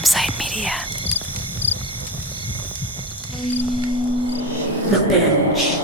Campside Media. The Binge.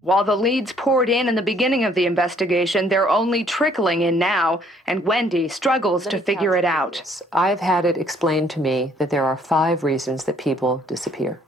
While the leads poured in in the beginning of the investigation, they're only trickling in now, and Wendy struggles to figure it out. I've had it explained to me that there are five reasons that people disappear.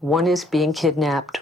One is being kidnapped,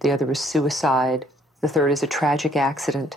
the other is suicide, the third is a tragic accident,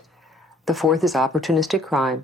the fourth is opportunistic crime,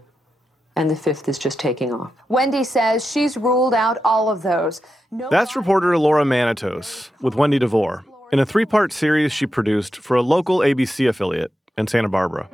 and the fifth is just taking off. Wendy says she's ruled out all of those. No That's reporter Laura Manitos with Wendy DeVore in a three part series she produced for a local ABC affiliate in Santa Barbara.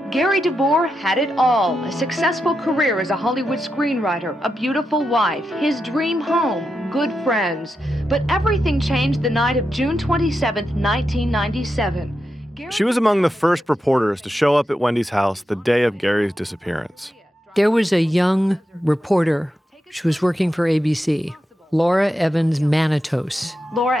Gary DeVore had it all a successful career as a Hollywood screenwriter, a beautiful wife, his dream home, good friends. But everything changed the night of June 27, 1997. Gary- She was among the first reporters to show up at Wendy's house the day of Gary's disappearance. There was a young reporter. She was working for ABC, Laura Evans Manitos. Laura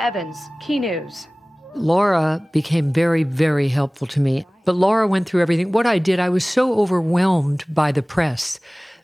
Evans, Key News. Laura became very, very helpful to me. But Laura went through everything. What I did, I was so overwhelmed by the press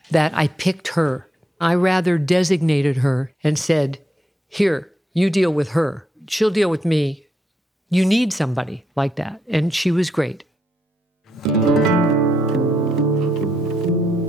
that I picked her. I rather designated her and said, Here, you deal with her. She'll deal with me. You need somebody like that. And she was great.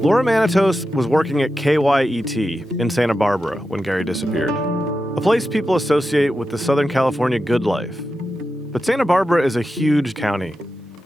Laura Manitos was working at KEYT in Santa Barbara when Gary disappeared, a place people associate with the Southern California good life. But Santa Barbara is a huge county,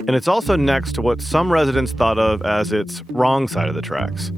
and it's also next to what some residents thought of as its wrong side of the tracks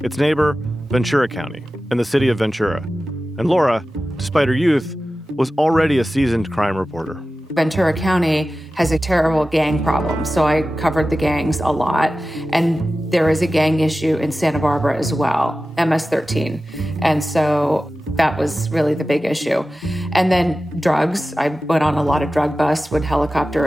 its neighbor, Ventura County, and the city of Ventura. And Laura, despite her youth, was already a seasoned crime reporter. Ventura County has a terrible gang problem, so I covered the gangs a lot. And there is a gang issue in Santa Barbara as well, MS 13. And so that was really the big issue. And then drugs. I went on a lot of drug busts, would helicopter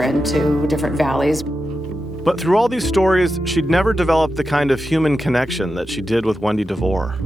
into different valleys. But through all these stories, she'd never developed the kind of human connection that she did with Wendy DeVore.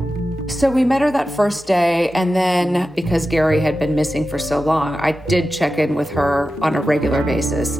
So we met her that first day, and then because Gary had been missing for so long, I did check in with her on a regular basis.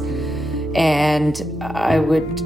And I would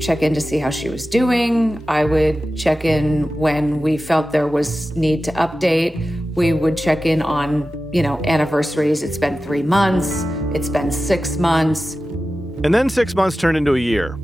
check in to see how she was doing. I would check in when we felt there was need to update. We would check in on, you know, anniversaries. It's been three months, it's been six months. And then six months turned into a year.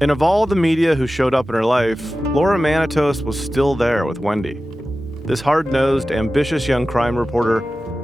And of all the media who showed up in her life, Laura Manitos was still there with Wendy. This hard nosed, ambitious young crime reporter,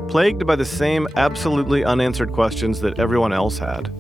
plagued by the same absolutely unanswered questions that everyone else had.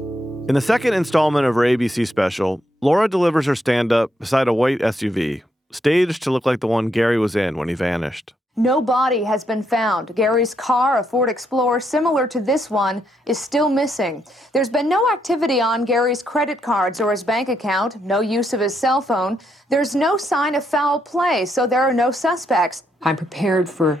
In the second installment of her ABC special, Laura delivers her stand up beside a white SUV, staged to look like the one Gary was in when he vanished. No body has been found. Gary's car, a Ford Explorer similar to this one, is still missing. There's been no activity on Gary's credit cards or his bank account, no use of his cell phone. There's no sign of foul play, so there are no suspects. I'm prepared for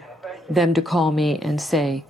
them to call me and say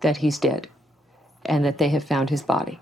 that he's dead and that they have found his body.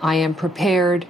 I am prepared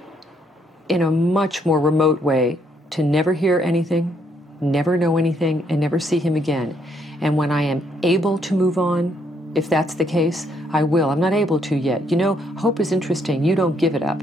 in a much more remote way to never hear anything, never know anything, and never see him again. And when I am able to move on, if that's the case, I will. I'm not able to yet. You know, hope is interesting. You don't give it up.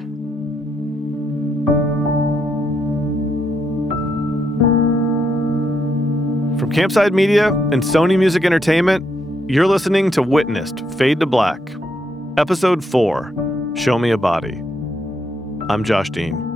From Campside Media and Sony Music Entertainment, you're listening to Witnessed Fade to Black, Episode 4 Show Me a Body. I'm Josh Dean.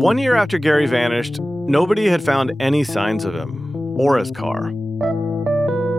One year after Gary vanished, nobody had found any signs of him or his car.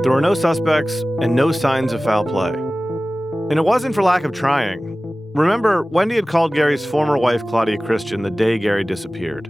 There were no suspects and no signs of foul play. And it wasn't for lack of trying. Remember, Wendy had called Gary's former wife, Claudia Christian, the day Gary disappeared.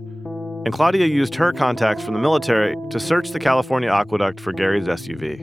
And Claudia used her contacts from the military to search the California aqueduct for Gary's SUV.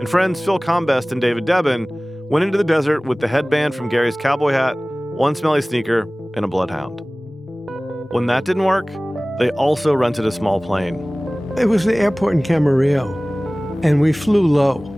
And friends Phil Combest and David Debin went into the desert with the headband from Gary's cowboy hat, one smelly sneaker, and a bloodhound. When that didn't work, they also rented a small plane. It was the airport in Camarillo. And we flew low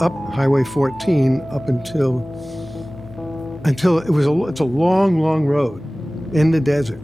up Highway 14 up until until it was a it's a long, long road in the desert.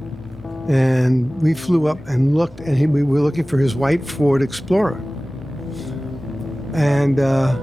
And we flew up and looked, and he, we were looking for his white Ford Explorer. And uh,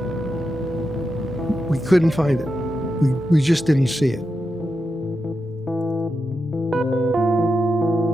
we couldn't find it. We, we just didn't see it.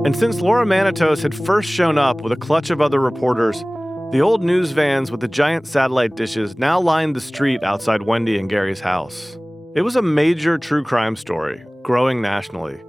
And since Laura Manitos had first shown up with a clutch of other reporters, the old news vans with the giant satellite dishes now lined the street outside Wendy and Gary's house. It was a major true crime story, growing nationally,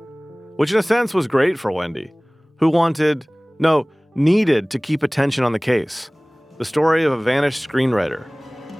which in a sense was great for Wendy, who wanted, no, needed to keep attention on the case. The story of a vanished screenwriter.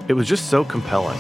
It was just so compelling.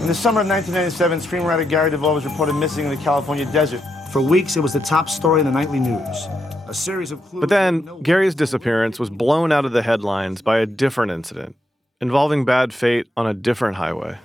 In the summer of 1997, screenwriter Gary DeVore was reported missing in the California desert. For weeks, it was the top story in the nightly news. A series of clues. But then, Gary's disappearance was blown out of the headlines by a different incident involving bad fate on a different highway.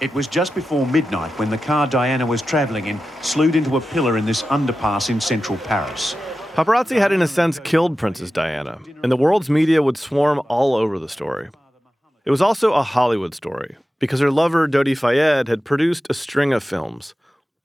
It was just before midnight when the car Diana was travelling in slewed into a pillar in this underpass in central Paris. Paparazzi had, in a sense, killed Princess Diana, and the world's media would swarm all over the story. It was also a Hollywood story, because her lover, Dodi Fayed, had produced a string of films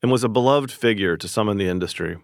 and was a beloved figure to some in the industry.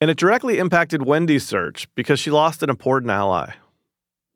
And it directly impacted Wendy's search because she lost an important ally.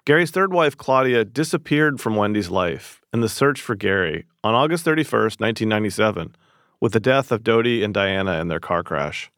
Gary's third wife, Claudia, disappeared from Wendy's life in the search for Gary on August 31st, 1997, with the death of Dodi and Diana in their car crash.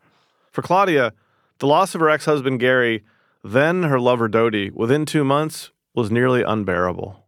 For Claudia, the loss of her ex husband Gary, then her lover Dodi, within two months was nearly unbearable.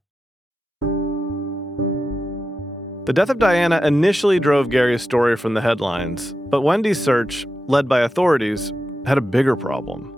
The death of Diana initially drove Gary's story from the headlines, but Wendy's search, led by authorities, had a bigger problem.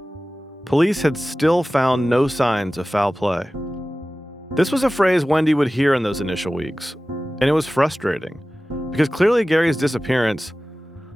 Police had still found no signs of foul play. This was a phrase Wendy would hear in those initial weeks, and it was frustrating because clearly Gary's disappearance,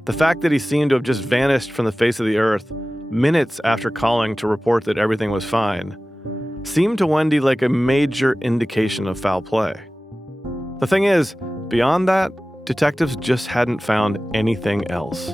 the fact that he seemed to have just vanished from the face of the earth minutes after calling to report that everything was fine, seemed to Wendy like a major indication of foul play. The thing is, Beyond that, detectives just hadn't found anything else.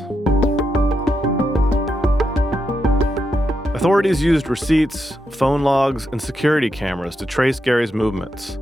Authorities used receipts, phone logs, and security cameras to trace Gary's movements.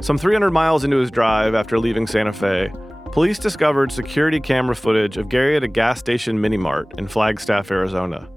Some 300 miles into his drive after leaving Santa Fe, police discovered security camera footage of Gary at a gas station mini mart in Flagstaff, Arizona.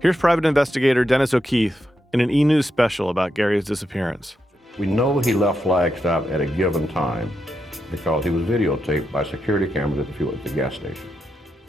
Here's private investigator Dennis O'Keefe in an e News special about Gary's disappearance. We know he left Flagstaff at a given time because he was videotaped by security cameras at the, fuel, at the gas station.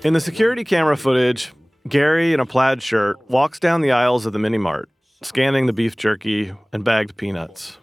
In the security camera footage, Gary in a plaid shirt walks down the aisles of the mini mart, scanning the beef jerky and bagged peanuts.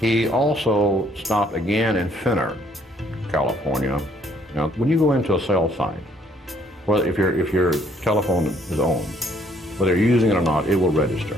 He also stopped again in Fenner, California. Now, when you go into a cell site, well, if your if your telephone is on, whether you're using it or not, it will register.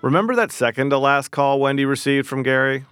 Remember that second to last call Wendy received from Gary?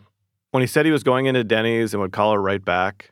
When he said he was going into Denny's and would call her right back.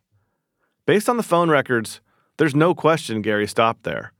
Based on the phone records, there's no question Gary stopped there.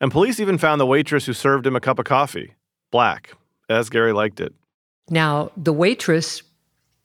And police even found the waitress who served him a cup of coffee, black, as Gary liked it. Now, the waitress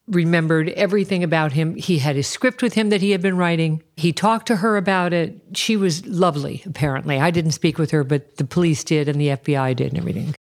remembered everything about him. He had his script with him that he had been writing. He talked to her about it. She was lovely, apparently. I didn't speak with her, but the police did and the FBI did and everything.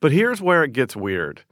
But here's where it gets weird.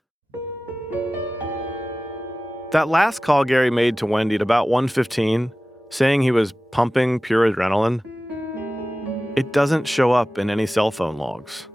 That last call Gary made to Wendy at about 1:15, saying he was pumping pure adrenaline, it doesn't show up in any cell phone logs.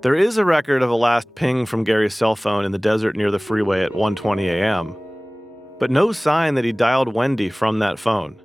There is a record of a last ping from Gary's cell phone in the desert near the freeway at 1:20 a.m., but no sign that he dialed Wendy from that phone.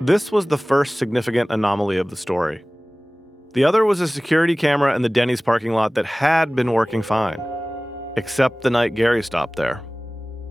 This was the first significant anomaly of the story. The other was a security camera in the Denny's parking lot that had been working fine, except the night Gary stopped there.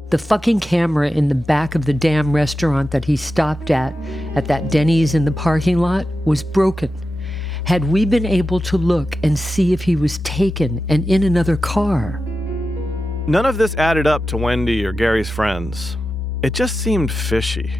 The fucking camera in the back of the damn restaurant that he stopped at, at that Denny's in the parking lot, was broken. Had we been able to look and see if he was taken and in another car? None of this added up to Wendy or Gary's friends. It just seemed fishy.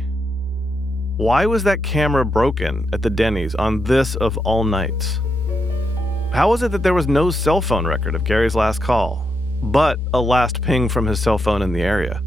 Why was that camera broken at the Denny's on this of all nights? How was it that there was no cell phone record of Gary's last call? But a last ping from his cell phone in the area.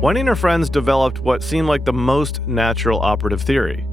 Wendy and her friends developed what seemed like the most natural operative theory,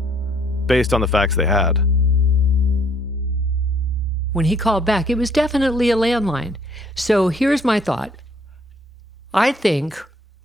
based on the facts they had. when he called back, it was definitely a landline. So here's my thought I think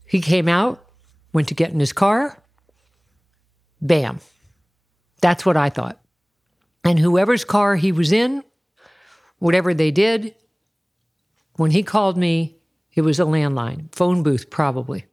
he came out, went to get in his car, bam. That's what I thought. And whoever's car he was in, whatever they did, when he called me, it was a landline, phone booth, probably.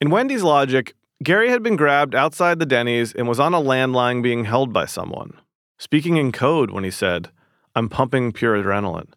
In Wendy's logic, Gary had been grabbed outside the Denny's and was on a landline being held by someone, speaking in code when he said, I'm pumping pure adrenaline.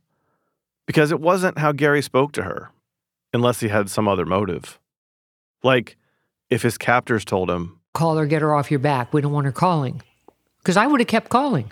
Because it wasn't how Gary spoke to her, unless he had some other motive. Like if his captors told him, Call her, get her off your back. We don't want her calling. Because I would have kept calling.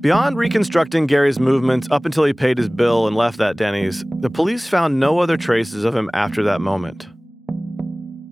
Beyond reconstructing Gary's movements up until he paid his bill and left that Denny's, the police found no other traces of him after that moment.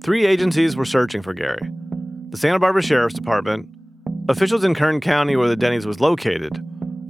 Three agencies were searching for Gary the Santa Barbara Sheriff's Department, officials in Kern County where the Denny's was located,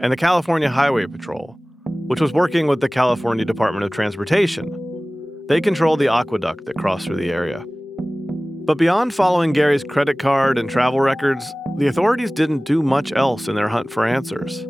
and the California Highway Patrol, which was working with the California Department of Transportation. They controlled the aqueduct that crossed through the area. But beyond following Gary's credit card and travel records, the authorities didn't do much else in their hunt for answers.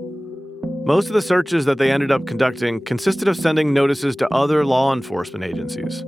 Most of the searches that they ended up conducting consisted of sending notices to other law enforcement agencies,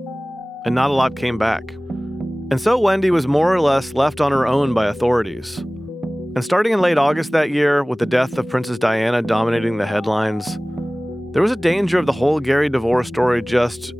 and not a lot came back. And so Wendy was more or less left on her own by authorities. And starting in late August that year, with the death of Princess Diana dominating the headlines, there was a danger of the whole Gary DeVore story just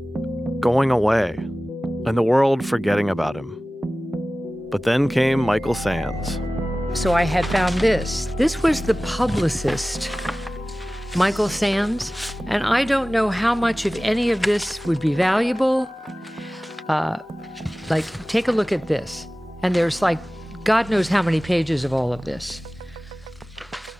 going away and the world forgetting about him. But then came Michael Sands. So I had found this. This was the publicist, Michael Sands. And I don't know how much, if any of this, would be valuable. Uh, like, take a look at this. And there's like, God knows how many pages of all of this.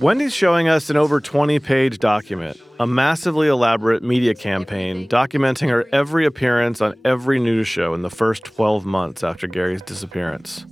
Wendy's showing us an over 20 page document, a massively elaborate media campaign documenting her every appearance on every news show in the first 12 months after Gary's disappearance.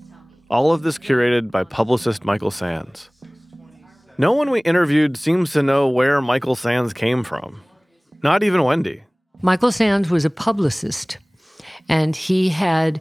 All of this curated by publicist Michael Sands. No one we interviewed seems to know where Michael Sands came from. Not even Wendy. Michael Sands was a publicist, and he had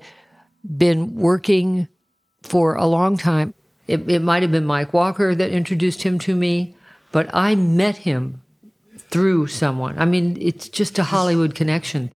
been working for a long time it, it might have been Mike Walker that introduced him to me, but I met him through someone. I mean, it's just a Hollywood connection.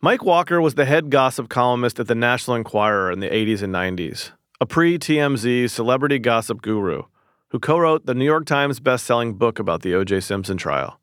Mike Walker was the head gossip columnist at the National Enquirer in the 80s and 90s, a pre TMZ celebrity gossip guru who co wrote the New York Times best-selling book about the O.J. Simpson trial.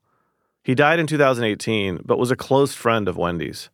He died in 2018, but was a close friend of Wendy's.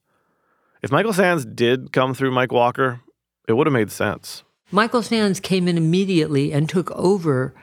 If Michael Sands did come through Mike Walker, it would have made sense. Michael Sands came in immediately and took over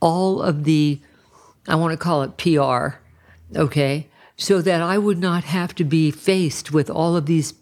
all of the, I want to call it PR, okay, so that I would not have to be faced with all of these.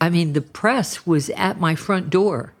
I mean, the press was at my front door.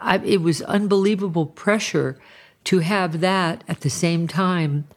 I, it was unbelievable pressure to have that at the same time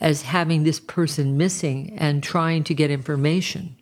as having this person missing and trying to get information.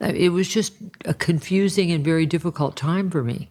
Uh, it was just a confusing and very difficult time for me.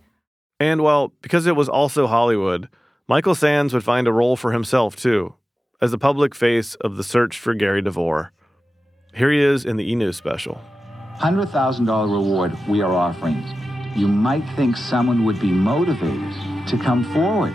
And well, because it was also Hollywood, Michael Sands would find a role for himself too, as the public face of the search for Gary DeVore. Here he is in the E News special. $100,000 reward we are offering. You might think someone would be motivated to come forward.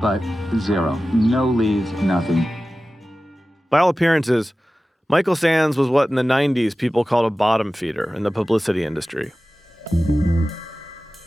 But zero. No leads, nothing. By all appearances, Michael Sands was what in the 90s people called a bottom feeder in the publicity industry.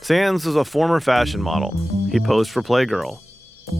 Sands was a former fashion model. He posed for Playgirl.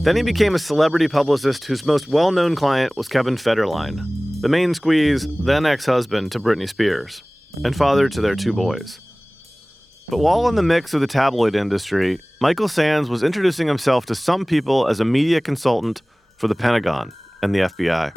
Then he became a celebrity publicist whose most well known client was Kevin Federline, the main squeeze, then ex husband to Britney Spears, and father to their two boys. But while in the mix of the tabloid industry, Michael Sands was introducing himself to some people as a media consultant for the Pentagon and the FBI.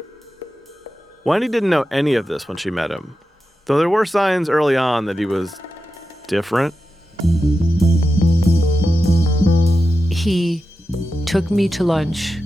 Wendy didn't know any of this when she met him, though there were signs early on that he was different he took me to lunch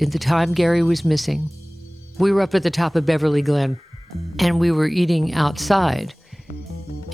in the time Gary was missing. We were up at the top of Beverly Glen and we were eating outside.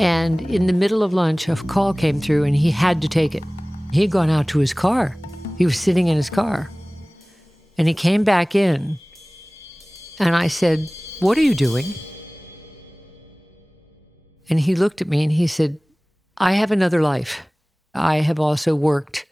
And in the middle of lunch, a call came through and he had to take it. He had gone out to his car. He was sitting in his car. And he came back in. And I said, What are you doing? And he looked at me and he said, I have another life. I have also worked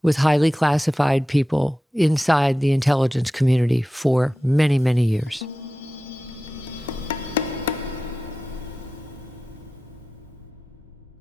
with highly classified people inside the intelligence community for many, many years.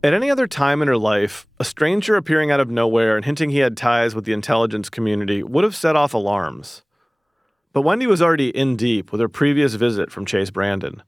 At any other time in her life, a stranger appearing out of nowhere and hinting he had ties with the intelligence community would have set off alarms. But Wendy was already in deep with her previous visit from Chase Brandon.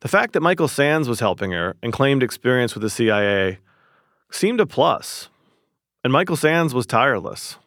The fact that Michael Sands was helping her and claimed experience with the CIA seemed a plus. And Michael Sands was tireless.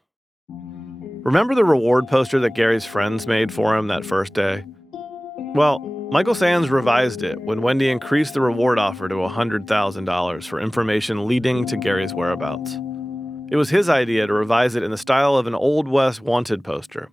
Remember the reward poster that Gary's friends made for him that first day? Well, Michael Sands revised it when Wendy increased the reward offer to $100,000 for information leading to Gary's whereabouts. It was his idea to revise it in the style of an Old West wanted poster.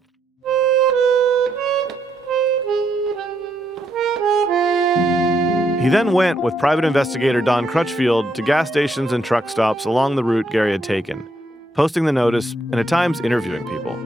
He then went with private investigator Don Crutchfield to gas stations and truck stops along the route Gary had taken, posting the notice and at times interviewing people.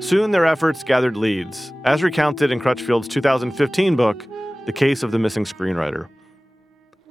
Soon their efforts gathered leads, as recounted in Crutchfield's 2015 book, The Case of the Missing Screenwriter.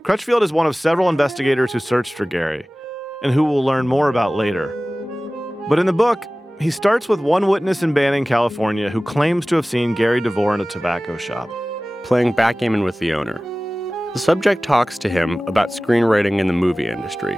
Crutchfield is one of several investigators who searched for Gary, and who we'll learn more about later. But in the book, he starts with one witness in Banning, California, who claims to have seen Gary DeVore in a tobacco shop. Playing backgammon with the owner. The subject talks to him about screenwriting in the movie industry.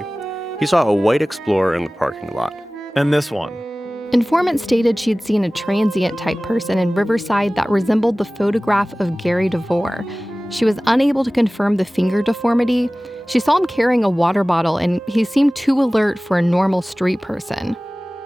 He saw a white Explorer in the parking lot. And this one. Informant stated she had seen a transient type person in Riverside that resembled the photograph of Gary DeVore. She was unable to confirm the finger deformity. She saw him carrying a water bottle and he seemed too alert for a normal street person.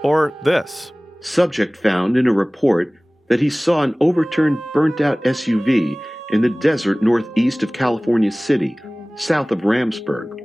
Or this. Subject found in a report that he saw an overturned, burnt out SUV in the desert northeast of California City, south of Randsburg.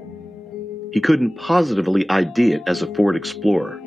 He couldn't positively ID it as a Ford Explorer.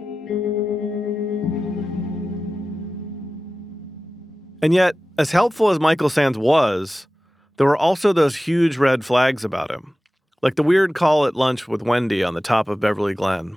And yet, as helpful as Michael Sands was, there were also those huge red flags about him, like the weird call at lunch with Wendy on the top of Beverly Glen.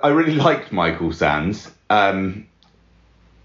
I really liked Michael Sands. Um,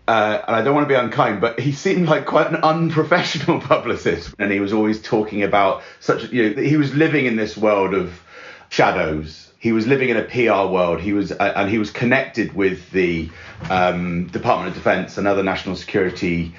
uh, and I don't want to be unkind, but he seemed like quite an unprofessional publicist. And he was always talking about such, you know, he was living in this world of shadows. He was living in a PR world. He was, uh, and he was connected with the um, Department of Defense and other national security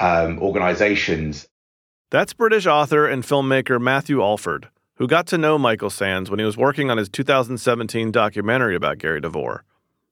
um, organizations. That's British author and filmmaker Matthew Alford, who got to know Michael Sands when he was working on his 2017 documentary about Gary DeVore,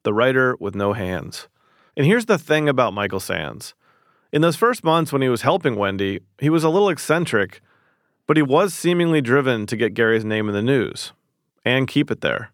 The Writer with No Hands. And here's the thing about Michael Sands. In those first months when he was helping Wendy, he was a little eccentric, but he was seemingly driven to get Gary's name in the news and keep it there.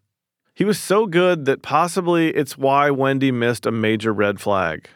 He was so good that possibly it's why Wendy missed a major red flag.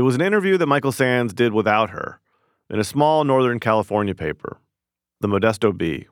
It was an interview that Michael Sands did without her in a small Northern California paper, the Modesto Bee.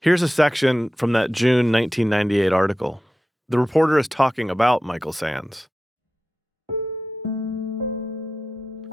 Here's a section from that June 1998 article. The reporter is talking about Michael Sands.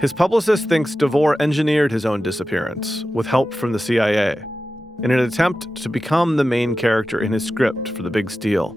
His publicist thinks DeVore engineered his own disappearance with help from the CIA in an attempt to become the main character in his script for The Big Steal.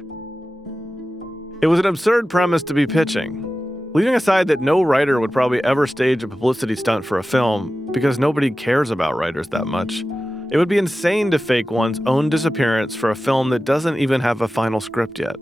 It was an absurd premise to be pitching, leaving aside that no writer would probably ever stage a publicity stunt for a film because nobody cares about writers that much. It would be insane to fake one's own disappearance for a film that doesn't even have a final script yet.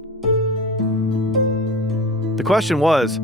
The question was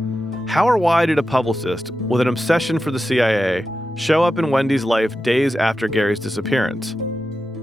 how or why did a publicist with an obsession for the CIA show up in Wendy's life days after Gary's disappearance?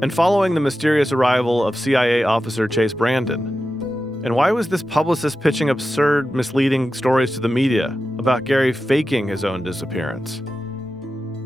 And following the mysterious arrival of CIA officer Chase Brandon? And why was this publicist pitching absurd, misleading stories to the media about Gary faking his own disappearance?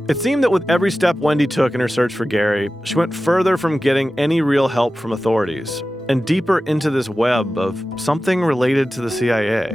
It seemed that with every step Wendy took in her search for Gary, she went further from getting any real help from authorities and deeper into this web of something related to the CIA.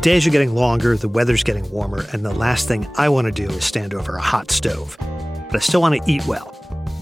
Days are getting longer, the weather's getting warmer, and the last thing I want to do is stand over a hot stove. But I still want to eat well.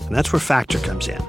And that's where Factor comes in.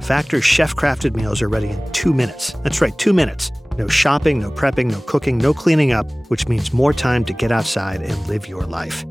Factor's chef crafted meals are ready in two minutes. That's right, two minutes. No shopping, no prepping, no cooking, no cleaning up, which means more time to get outside and live your life.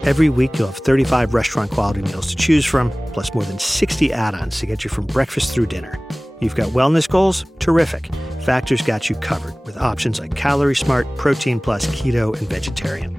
Every week, you'll have 35 restaurant quality meals to choose from, plus more than 60 add ons to get you from breakfast through dinner. You've got wellness goals? Terrific. Factor's got you covered with options like Calorie Smart, Protein Plus, Keto, and Vegetarian.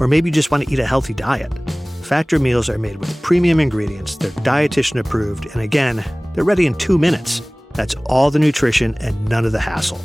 Or maybe you just want to eat a healthy diet. Factor meals are made with premium ingredients, they're dietitian approved, and again, they're ready in two minutes. That's all the nutrition and none of the hassle.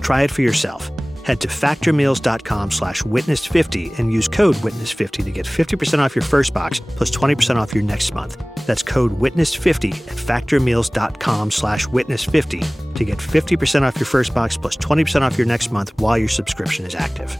Try it for yourself. Head to factormeals.com slash witness50 and use code witness50 to get 50% off your first box plus 20% off your next month. That's code witness50 at factormeals.com slash witness50 to get 50% off your first box plus 20% off your next month while your subscription is active.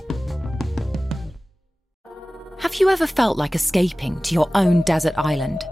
Have you ever felt like escaping to your own desert island?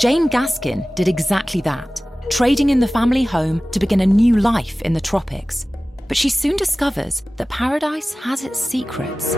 Jane Gaskin did exactly that, trading in the family home to begin a new life in the tropics. But she soon discovers that paradise has its secrets.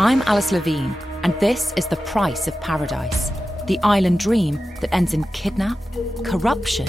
I'm Alice Levine, and this is The Price of Paradise the island dream that ends in kidnap, corruption,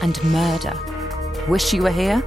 and murder. Wish you were here?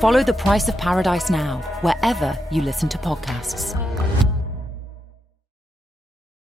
Follow The Price of Paradise now, wherever you listen to podcasts.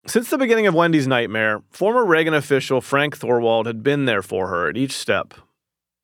Since the beginning of Wendy's nightmare, former Reagan official Frank Thorwald had been there for her at each step.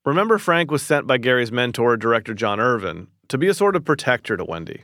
Remember, Frank was sent by Gary's mentor, director John Irvin, to be a sort of protector to Wendy.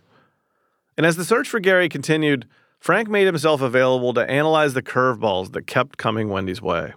And as the search for Gary continued, Frank made himself available to analyze the curveballs that kept coming Wendy's way.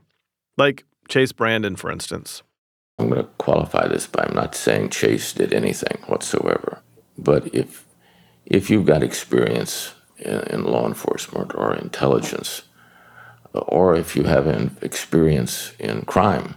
Like Chase Brandon, for instance. I'm going to qualify this by I'm not saying Chase did anything whatsoever. But if if you've got experience in, in law enforcement or intelligence, or if you have experience in crime,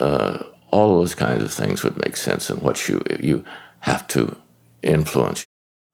uh, all those kinds of things would make sense in what you you have to influence.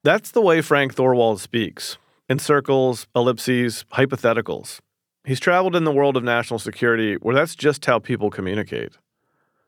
That's the way Frank Thorwald speaks in circles, ellipses, hypotheticals. He's traveled in the world of national security where that's just how people communicate.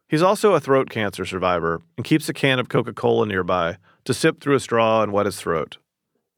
He's also a throat cancer survivor and keeps a can of Coca Cola nearby to sip through a straw and wet his throat.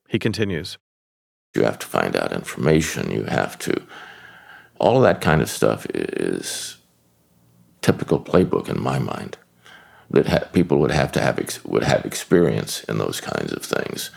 He continues. You have to find out information. You have to. All of that kind of stuff is typical playbook in my mind. That ha- people would have to have ex- would have experience in those kinds of things.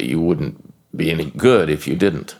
You wouldn't be any good if you didn't.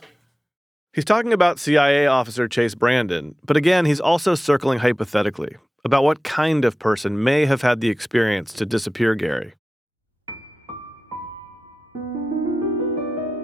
He's talking about CIA officer Chase Brandon, but again, he's also circling hypothetically about what kind of person may have had the experience to disappear Gary.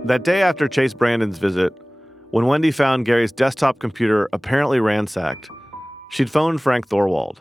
That day after Chase Brandon's visit, when Wendy found Gary's desktop computer apparently ransacked, she'd phoned Frank Thorwald.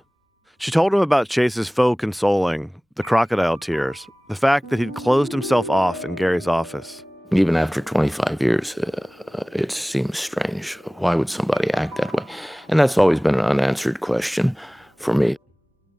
She told him about Chase's faux consoling, the crocodile tears, the fact that he'd closed himself off in Gary's office. Even after 25 years, uh, it seems strange. Why would somebody act that way? And that's always been an unanswered question for me.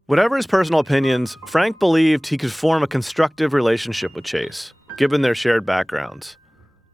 Whatever his personal opinions, Frank believed he could form a constructive relationship with Chase, given their shared backgrounds.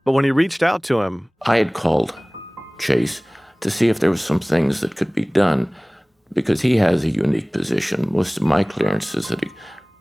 But when he reached out to him, I had called Chase to see if there was some things that could be done because he has a unique position. Most of my clearances had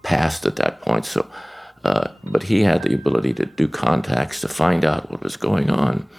passed at that point, so uh, but he had the ability to do contacts to find out what was going on.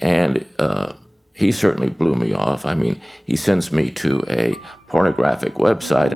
And uh, he certainly blew me off. I mean, he sends me to a pornographic website.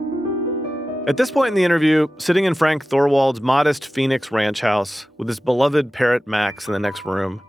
At this point in the interview, sitting in Frank Thorwald's modest Phoenix ranch house with his beloved parrot Max in the next room,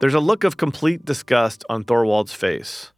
there's a look of complete disgust on Thorwald's face,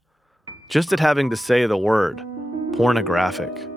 just at having to say the word pornographic.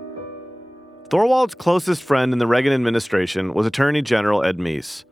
Thorwald's closest friend in the Reagan administration was Attorney General Ed Meese.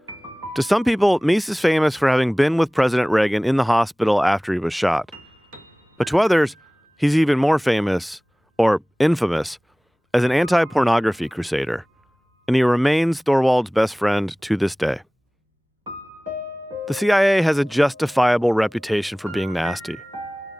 To some people, Meese is famous for having been with President Reagan in the hospital after he was shot. But to others, he's even more famous, or infamous, as an anti pornography crusader. And he remains Thorwald's best friend to this day. The CIA has a justifiable reputation for being nasty,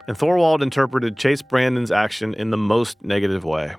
and Thorwald interpreted Chase Brandon's action in the most negative way.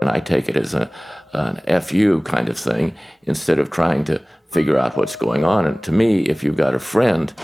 And I take it as a, an FU kind of thing instead of trying to figure out what's going on. And to me, if you've got a friend,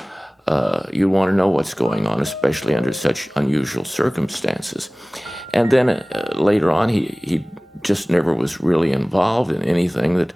uh, you want to know what's going on, especially under such unusual circumstances. And then uh, later on, he, he just never was really involved in anything that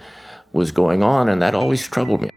was going on, and that always troubled me.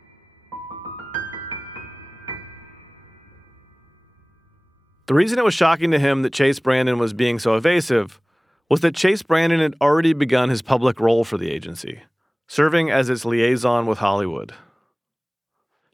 The reason it was shocking to him that Chase Brandon was being so evasive was that Chase Brandon had already begun his public role for the agency, serving as its liaison with Hollywood.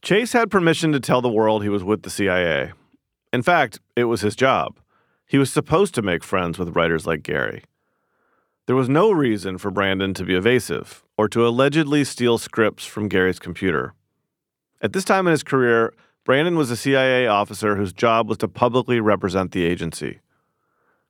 Chase had permission to tell the world he was with the CIA. In fact, it was his job. He was supposed to make friends with writers like Gary. There was no reason for Brandon to be evasive or to allegedly steal scripts from Gary's computer. At this time in his career, Brandon was a CIA officer whose job was to publicly represent the agency.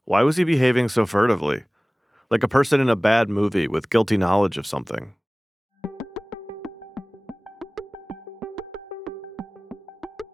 Why was he behaving so furtively? Like a person in a bad movie with guilty knowledge of something.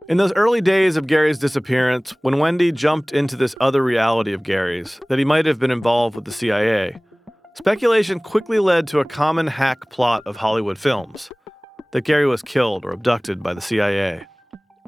In those early days of Gary's disappearance, when Wendy jumped into this other reality of Gary's, that he might have been involved with the CIA, speculation quickly led to a common hack plot of Hollywood films that Gary was killed or abducted by the CIA.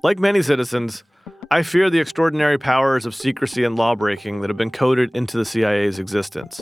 Like many citizens, I fear the extraordinary powers of secrecy and lawbreaking that have been coded into the CIA's existence.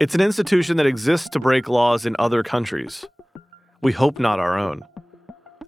It's an institution that exists to break laws in other countries. We hope not our own.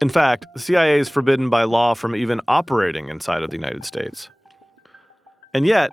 In fact, the CIA is forbidden by law from even operating inside of the United States. And yet,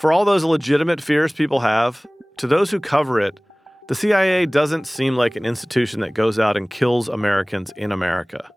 for all those legitimate fears people have, to those who cover it, the CIA doesn't seem like an institution that goes out and kills Americans in America.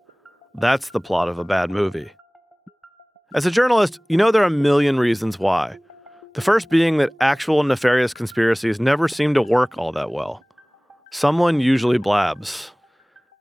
That's the plot of a bad movie. As a journalist, you know there are a million reasons why. The first being that actual nefarious conspiracies never seem to work all that well. Someone usually blabs.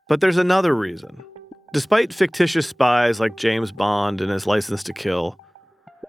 But there's another reason. Despite fictitious spies like James Bond and his license to kill,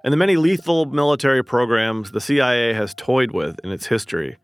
and the many lethal military programs the CIA has toyed with in its history,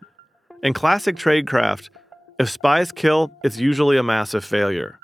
in classic tradecraft, if spies kill, it's usually a massive failure.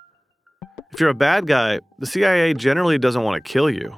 If you're a bad guy, the CIA generally doesn't want to kill you,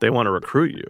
they want to recruit you.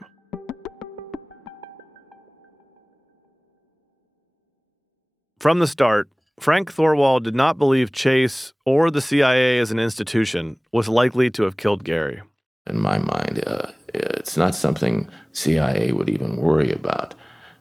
From the start, Frank Thorwald did not believe Chase or the CIA as an institution was likely to have killed Gary. In my mind, uh, it's not something CIA would even worry about.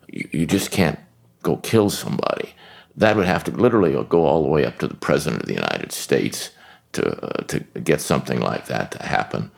You, you just can't go kill somebody. That would have to literally go all the way up to the President of the United States to, to get something like that to happen.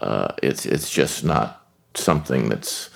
Uh, it's, it's just not something that's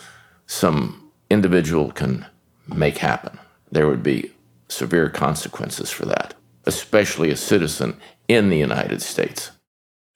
some individual can make happen. There would be severe consequences for that, especially a citizen in the United States.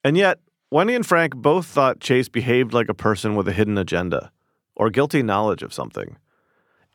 And yet, Wendy and Frank both thought Chase behaved like a person with a hidden agenda or guilty knowledge of something.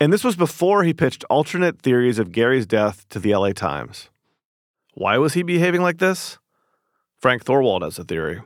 And this was before he pitched alternate theories of Gary's death to the LA Times. Why was he behaving like this? Frank Thorwald has a theory.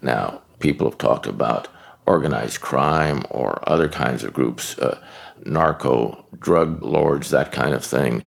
Now, people have talked about organized crime or other kinds of groups, uh, narco, drug lords, that kind of thing.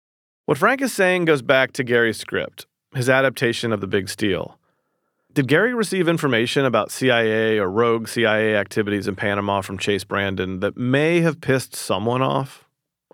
What Frank is saying goes back to Gary's script, his adaptation of The Big Steal. Did Gary receive information about CIA or rogue CIA activities in Panama from Chase Brandon that may have pissed someone off?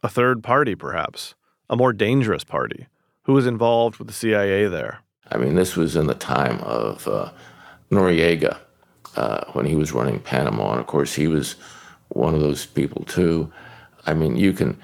A third party, perhaps, a more dangerous party, who was involved with the CIA there? I mean, this was in the time of uh, Noriega uh, when he was running Panama, and of course, he was one of those people too. I mean, you can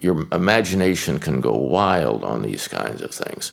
your imagination can go wild on these kinds of things.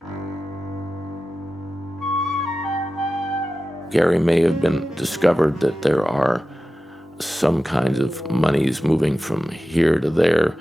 Gary may have been discovered that there are some kinds of monies moving from here to there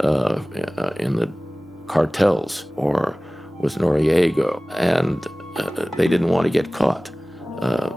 uh, uh, in the cartels or with Noriega, and uh, they didn't want to get caught. Uh,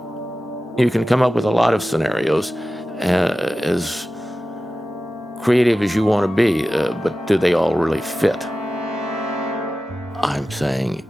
you can come up with a lot of scenarios uh, as creative as you want to be, uh, but do they all really fit? I'm saying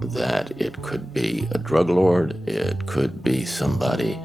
that it could be a drug lord, it could be somebody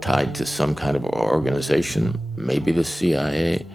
tied to some kind of organization, maybe the CIA,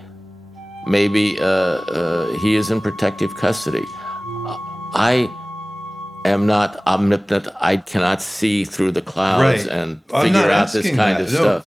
maybe uh, uh, he is in protective custody. I am not omnipotent. I cannot see through the clouds Right. and I'm figure out this kind that, of no. stuff.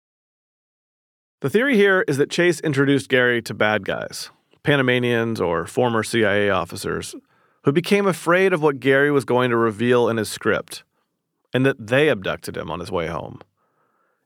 The theory here is that Chase introduced Gary to bad guys, Panamanians or former CIA officers, who became afraid of what Gary was going to reveal in his script, and that they abducted him on his way home.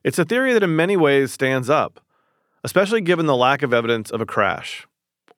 It's a theory that in many ways stands up, especially given the lack of evidence of a crash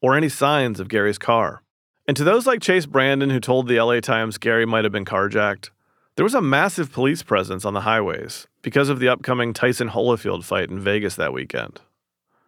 or any signs of Gary's car. And to those like Chase Brandon who told the LA Times Gary might have been carjacked, there was a massive police presence on the highways because of the upcoming Tyson Holyfield fight in Vegas that weekend.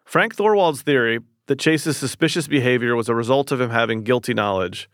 Frank Thorwald's theory that Chase's suspicious behavior was a result of him having guilty knowledge,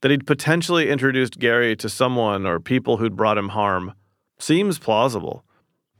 that he'd potentially introduced Gary to someone or people who'd brought him harm, seems plausible.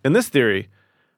In this theory,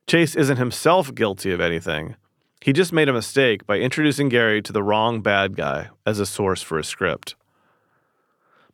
Chase isn't himself guilty of anything. He just made a mistake by introducing Gary to the wrong bad guy as a source for his script.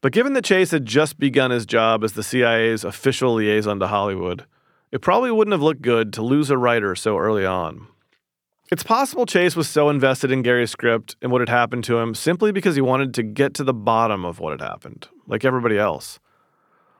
But given that Chase had just begun his job as the CIA's official liaison to Hollywood, it probably wouldn't have looked good to lose a writer so early on. It's possible Chase was so invested in Gary's script and what had happened to him simply because he wanted to get to the bottom of what had happened, like everybody else.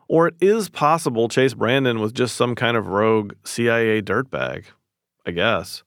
Or it is possible Chase Brandon was just some kind of rogue CIA dirtbag, I guess.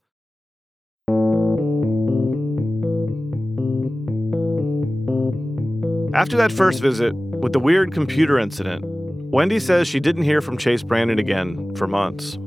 After that first visit, with the weird computer incident, Wendy says she didn't hear from Chase Brandon again for months.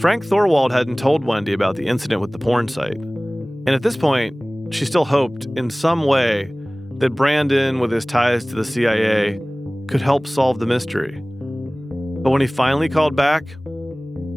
Frank Thorwald hadn't told Wendy about the incident with the porn site. And at this point, she still hoped, in some way, that Brandon, with his ties to the CIA, could help solve the mystery. But when he finally called back,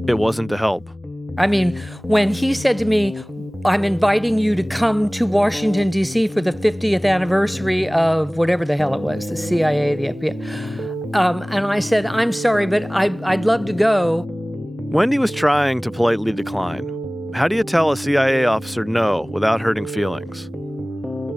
it wasn't to help. I mean, when he said to me, I'm inviting you to come to Washington, D.C. for the 50th anniversary of whatever the hell it was, the CIA, the FBI. Um, and I said, I'm sorry, but I, I'd love to go. Wendy was trying to politely decline. How do you tell a CIA officer no without hurting feelings?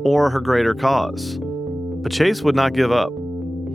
Or her greater cause? But Chase would not give up.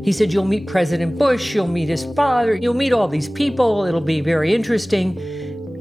He said, You'll meet President Bush, you'll meet his father, you'll meet all these people, it'll be very interesting.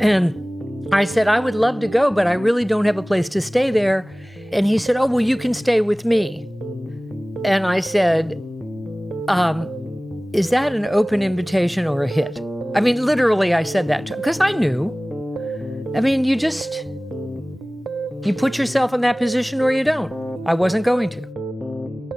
And I said, I would love to go, but I really don't have a place to stay there. And he said, Oh, well, you can stay with me. And I said, um, Is that an open invitation or a hit? I mean, literally, I said that to him because I knew. I mean, you just, you put yourself in that position or you don't. I wasn't going to.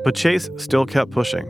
But Chase still kept pushing.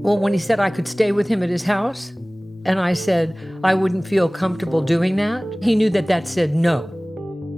Well, when he said I could stay with him at his house, and I said I wouldn't feel comfortable doing that, he knew that that said no.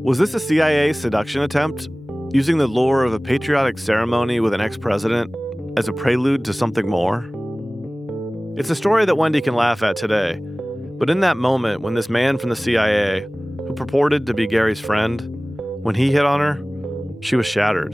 Was this a CIA seduction attempt? Using the lure of a patriotic ceremony with an ex president as a prelude to something more? It's a story that Wendy can laugh at today, but in that moment when this man from the CIA, who purported to be Gary's friend, when he hit on her, she was shattered.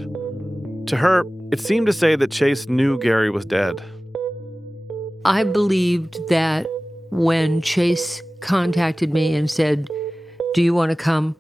To her, it seemed to say that Chase knew Gary was dead. I believed that when Chase contacted me and said, Do you want to come?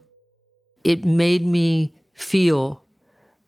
It made me feel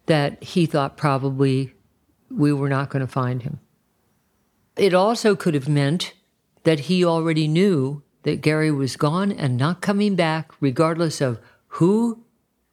that he thought probably we were not going to find him. It also could have meant that he already knew that Gary was gone and not coming back, regardless of who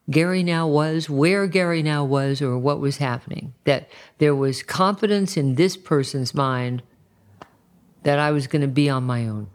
Gary now was, where Gary now was, or what was happening. That there was confidence in this person's mind that I was going to be on my own.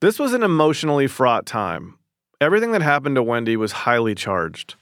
This was an emotionally fraught time. Everything that happened to Wendy was highly charged.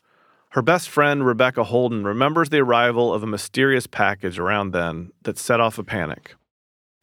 Her best friend, Rebecca Holden, remembers the arrival of a mysterious package around then that set off a panic.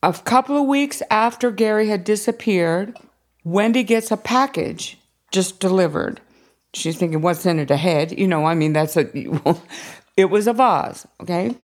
A couple of weeks after Gary had disappeared, Wendy gets a package just delivered. She's thinking, what's in it ahead? You know, I mean, that's a, it was a vase, okay?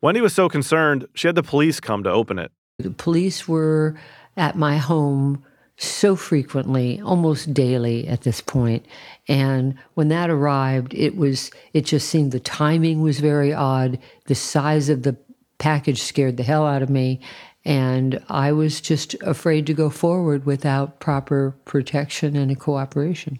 Wendy was so concerned, she had the police come to open it. The police were at my home so frequently, almost daily at this point. And when that arrived, it was it just seemed the timing was very odd. The size of the package scared the hell out of me. And I was just afraid to go forward without proper protection and cooperation.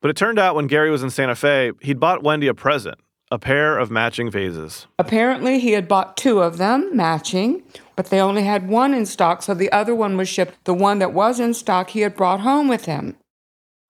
But it turned out when Gary was in Santa Fe, he'd bought Wendy a present a pair of matching vases. Apparently, he had bought two of them, matching, but they only had one in stock, so the other one was shipped. The one that was in stock, he had brought home with him.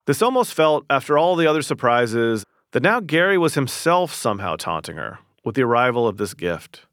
This almost felt, after all the other surprises, that now Gary was himself somehow taunting her with the arrival of this gift.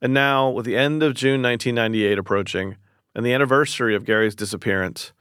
And now, with the end of June 1998 approaching and the anniversary of Gary's disappearance,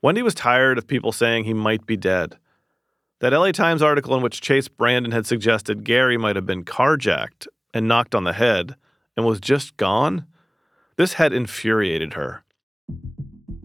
Wendy was tired of people saying he might be dead. That LA Times article in which Chase Brandon had suggested Gary might have been carjacked and knocked on the head and was just gone, this had infuriated her.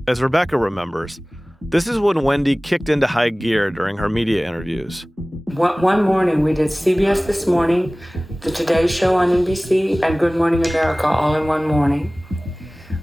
As Rebecca remembers, this is when Wendy kicked into high gear during her media interviews. One morning, we did CBS This Morning, The Today Show on NBC, and Good Morning America all in one morning.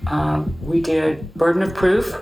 Um, we did Burden of Proof,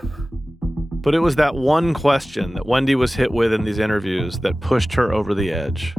but it was that one question that Wendy was hit with in these interviews that pushed her over the edge.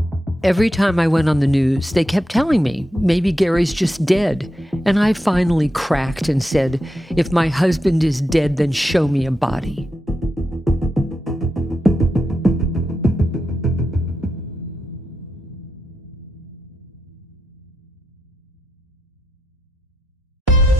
Every time I went on the news, they kept telling me, maybe Gary's just dead. And I finally cracked and said, if my husband is dead, then show me a body.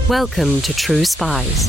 Welcome to True Spies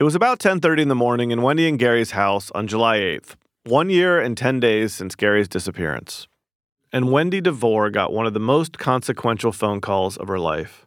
It was about 10:30 in the morning in Wendy and Gary's house on July 8th, 1 year and 10 days since Gary's disappearance. And Wendy DeVore got one of the most consequential phone calls of her life.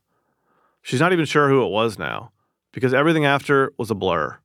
She's not even sure who it was now because everything after was a blur.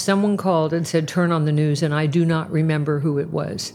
Someone called and said, Turn on the news, and I do not remember who it was.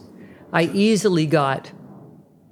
I easily got,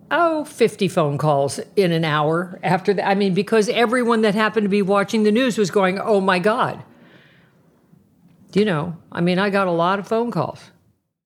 oh, 50 phone calls in an hour after that. I mean, because everyone that happened to be watching the news was going, Oh my God. You know, I mean, I got a lot of phone calls.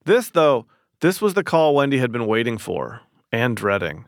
This, though, this was the call Wendy had been waiting for and dreading.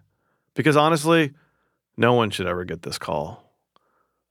Because honestly, no one should ever get this call.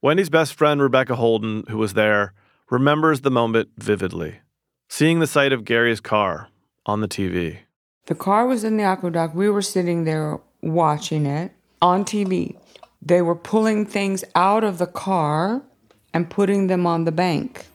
Wendy's best friend, Rebecca Holden, who was there, remembers the moment vividly, seeing the sight of Gary's car on the TV. The car was in the aqueduct. We were sitting there watching it on TV. They were pulling things out of the car and putting them on the bank.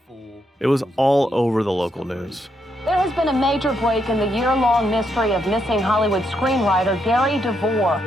It was all over the local news. There has been a major break in the year long mystery of missing Hollywood screenwriter Gary DeVore.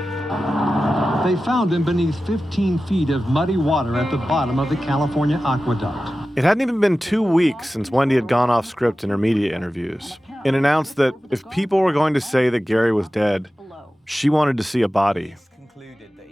They found him beneath 15 feet of muddy water at the bottom of the California aqueduct. It hadn't even been two weeks since Wendy had gone off script in her media interviews and announced that if people were going to say that Gary was dead, she wanted to see a body.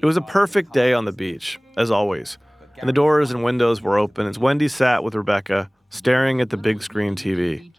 It was a perfect day on the beach, as always, and the doors and windows were open as Wendy sat with Rebecca, staring at the big screen TV.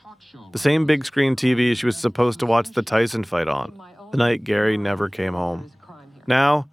The same big screen TV she was supposed to watch the Tyson fight on, the night Gary never came home. Now,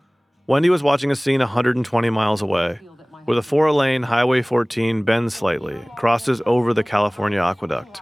Wendy was watching a scene 120 miles away, where the four lane Highway 14 bends slightly, crosses over the California aqueduct.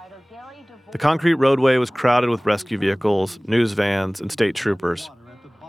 The concrete roadway was crowded with rescue vehicles, news vans, and state troopers,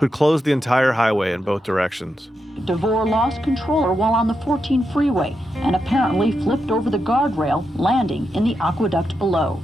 who'd closed the entire highway in both directions. DeVore lost control while on the 14 freeway and apparently flipped over the guardrail, landing in the aqueduct below.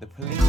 The police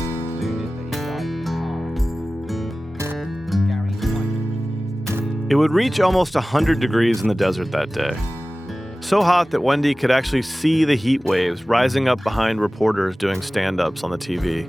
It would reach almost 100 degrees in the desert that day. So hot that Wendy could actually see the heat waves rising up behind reporters doing stand ups on the TV.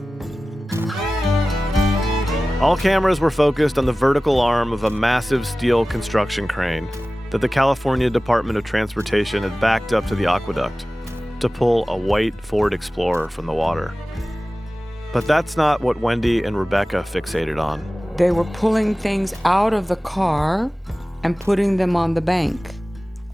All cameras were focused on the vertical arm of a massive steel construction crane that the California Department of Transportation had backed up to the aqueduct to pull a white Ford Explorer from the water. But that's not what Wendy and Rebecca fixated on. They were pulling things out of the car and putting them on the bank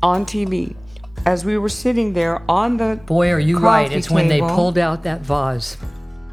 on TV. As we were sitting there on the Boy, are you right. It's when they pulled out that vase.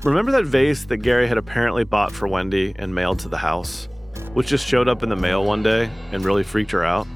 Remember that vase that Gary had apparently bought for Wendy and mailed to the house, which just showed up in the mail one day and really freaked her out?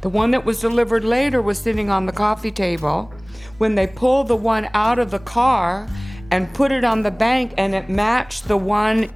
The one that was delivered later was sitting on the coffee table. When they pulled the one out of the car and put it on the bank and it matched the one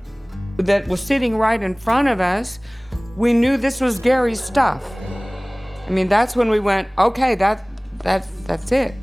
that was sitting right in front of us, we knew this was Gary's stuff. I mean, that's when we went, okay, that that's that's it.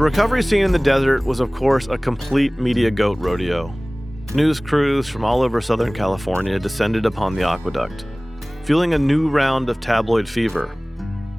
The recovery scene in the desert was, of course, a complete media goat rodeo. News crews from all over Southern California descended upon the aqueduct, fueling a new round of tabloid fever.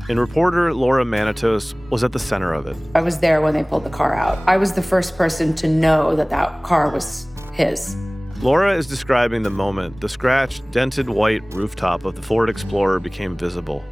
And reporter Laura Manitos was at the center of it. I was there when they pulled the car out. I was the first person to know that that car was his. Laura is describing the moment the scratched, dented white rooftop of the Ford Explorer became visible,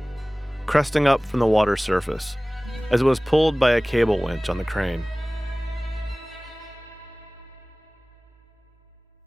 cresting up from the water surface as it was pulled by a cable winch on the crane.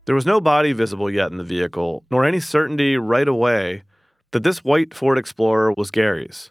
There was no body visible yet in the vehicle, nor any certainty right away that this white Ford Explorer was Gary's.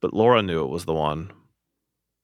But Laura knew it was the one.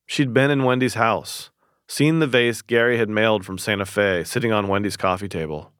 She'd been in Wendy's house, seen the vase Gary had mailed from Santa Fe sitting on Wendy's coffee table.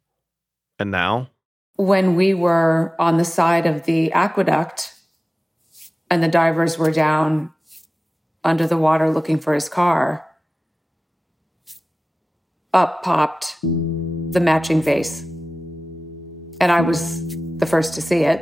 And now? When we were on the side of the aqueduct and the divers were down under the water looking for his car, up popped the matching vase. And I was the first to see it.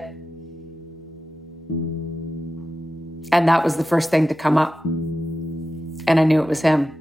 And that was the first thing to come up. And I knew it was him.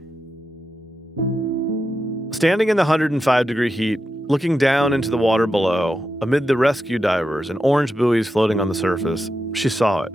Standing in the 105 degree heat, looking down into the water below, amid the rescue divers and orange buoys floating on the surface, she saw it.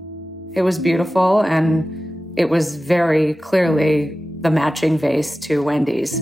It was beautiful and it was very clearly the matching vase to Wendy's.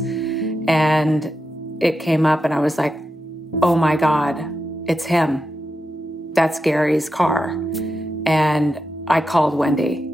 And it came up, and I was like, oh my God, it's him. That's Gary's car. And I called Wendy.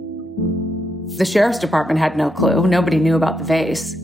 The sheriff's department had no clue. Nobody knew about the vase.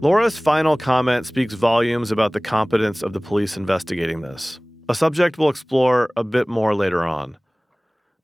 Laura's final comment speaks volumes about the competence of the police investigating this, a subject we'll explore a bit more later on.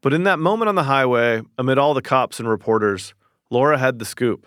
But in that moment on the highway, amid all the cops and reporters, Laura had the scoop.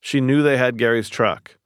She knew they had Gary's truck.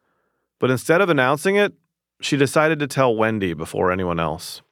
But instead of announcing it, she decided to tell Wendy before anyone else.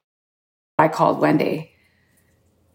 I called Wendy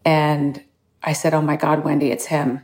and I said, Oh my God, Wendy, it's him.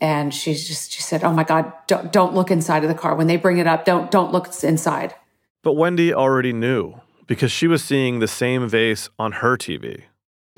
And she just she said, Oh my God, don't, don't look inside of the car. When they bring it up, don't don't look inside. But Wendy already knew because she was seeing the same vase on her TV.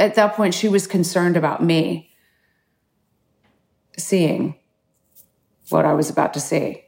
At that point, she was concerned about me seeing what I was about to see.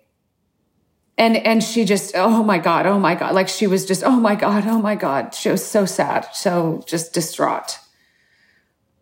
And and she just, oh my God, oh my God. Like she was just, oh my God, oh my God. She was so sad, so just distraught.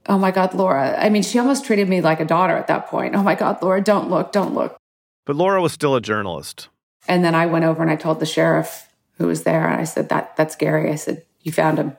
Oh my God, Laura. I mean, she almost treated me like a daughter at that point. Oh my God, Laura, don't look, don't look. But Laura was still a journalist. And then I went over and I told the sheriff who was there, and I said, That that's Gary. I said, You found him.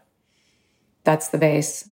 That's the vase.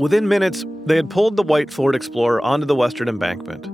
Within minutes, they had pulled the white Ford Explorer onto the western embankment.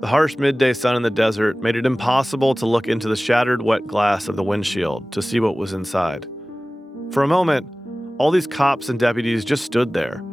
The harsh midday sun in the desert made it impossible to look into the shattered wet glass of the windshield to see what was inside. For a moment, all these cops and deputies just stood there,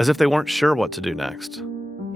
as if they weren't sure what to do next.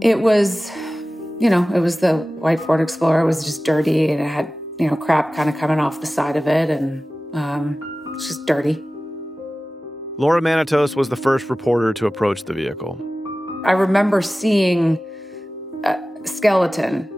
It was, you know, it was the white Ford Explorer. It was just dirty and it had, you know, crap kind of coming off the side of it and um, it's just dirty. Laura Manitos was the first reporter to approach the vehicle. I remember seeing a skeleton,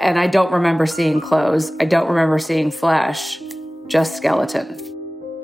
and I don't remember seeing clothes. I don't remember seeing flesh, just skeleton.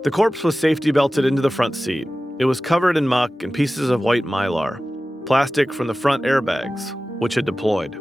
The corpse was safety belted into the front seat. It was covered in muck and pieces of white mylar, plastic from the front airbags, which had deployed.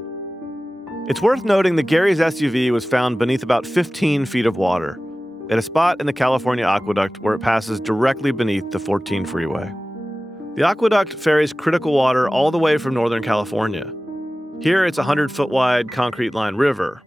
It's worth noting that Gary's SUV was found beneath about 15 feet of water, at a spot in the California aqueduct where it passes directly beneath the 14 freeway. The aqueduct ferries critical water all the way from Northern California. Here, it's a 100 foot wide concrete lined river.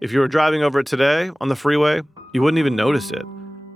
If you were driving over it today on the freeway, you wouldn't even notice it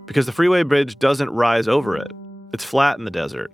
because the freeway bridge doesn't rise over it. It's flat in the desert.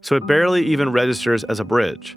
So it barely even registers as a bridge.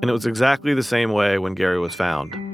And it was exactly the same way when Gary was found.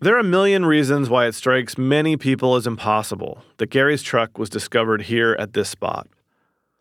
There are a million reasons why it strikes many people as impossible that Gary's truck was discovered here at this spot.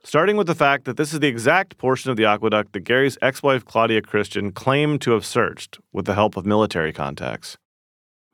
Starting with the fact that this is the exact portion of the aqueduct that Gary's ex wife Claudia Christian claimed to have searched with the help of military contacts.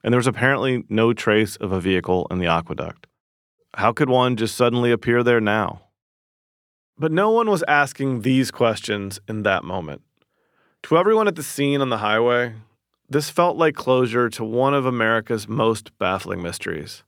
And there was apparently no trace of a vehicle in the aqueduct. How could one just suddenly appear there now? But no one was asking these questions in that moment. To everyone at the scene on the highway, this felt like closure to one of America's most baffling mysteries.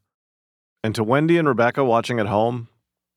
And to Wendy and Rebecca watching at home,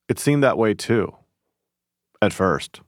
it seemed that way too. At first.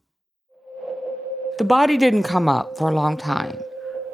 The body didn't come up for a long time.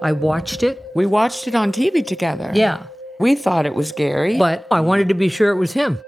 I watched it. We watched it on TV together. Yeah. We thought it was Gary. But I wanted to be sure it was him.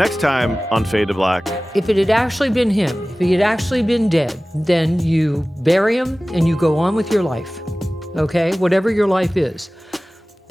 Next time on Fade to Black. If it had actually been him, if he had actually been dead, then you bury him and you go on with your life. Okay? Whatever your life is.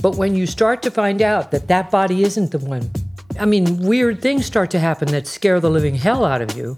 But when you start to find out that that body isn't the one, I mean, weird things start to happen that scare the living hell out of you.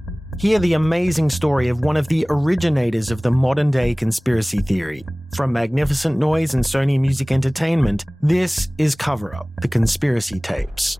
Hear the amazing story of one of the originators of the modern day conspiracy theory. From Magnificent Noise and Sony Music Entertainment, this is Cover Up The Conspiracy Tapes.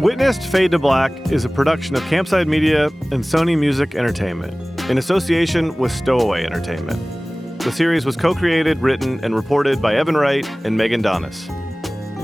Witnessed Fade to Black is a production of Campside Media and Sony Music Entertainment in association with Stowaway Entertainment. The series was co created, written, and reported by Evan Wright and Megan Donis.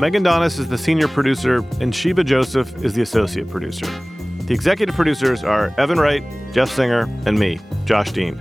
Megan Donis is the senior producer, and Sheba Joseph is the associate producer. The executive producers are Evan Wright, Jeff Singer, and me, Josh Dean.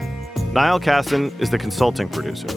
Niall Casson is the consulting producer.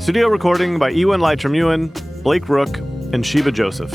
Studio recording by Ewan Ewan, Blake Rook, and Sheba Joseph.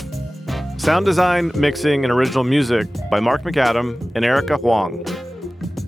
Sound design, mixing, and original music by Mark McAdam and Erica Huang.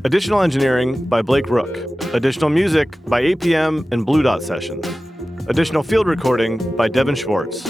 Additional engineering by Blake Rook. Additional music by APM and Blue Dot Sessions. Additional field recording by Devin Schwartz.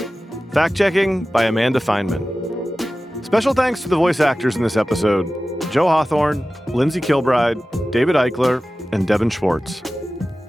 Fact checking by Amanda Feynman. Special thanks to the voice actors in this episode Joe Hawthorne, Lindsay Kilbride, David Eichler, and Devin Schwartz.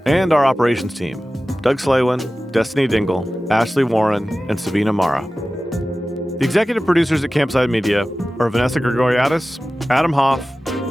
And our operations team Doug Slaywin, Destiny Dingle, Ashley Warren, and Sabina Mara. The executive producers at Campside Media are Vanessa Grigoriadis, Adam Hoff,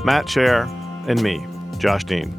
Matt Shaer, and me, Josh Dean.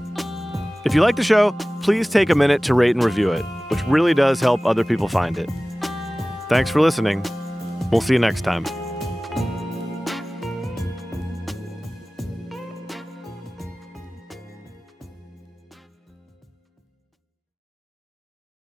If you like the show, please take a minute to rate and review it, which really does help other people find it. Thanks for listening. We'll see you next time.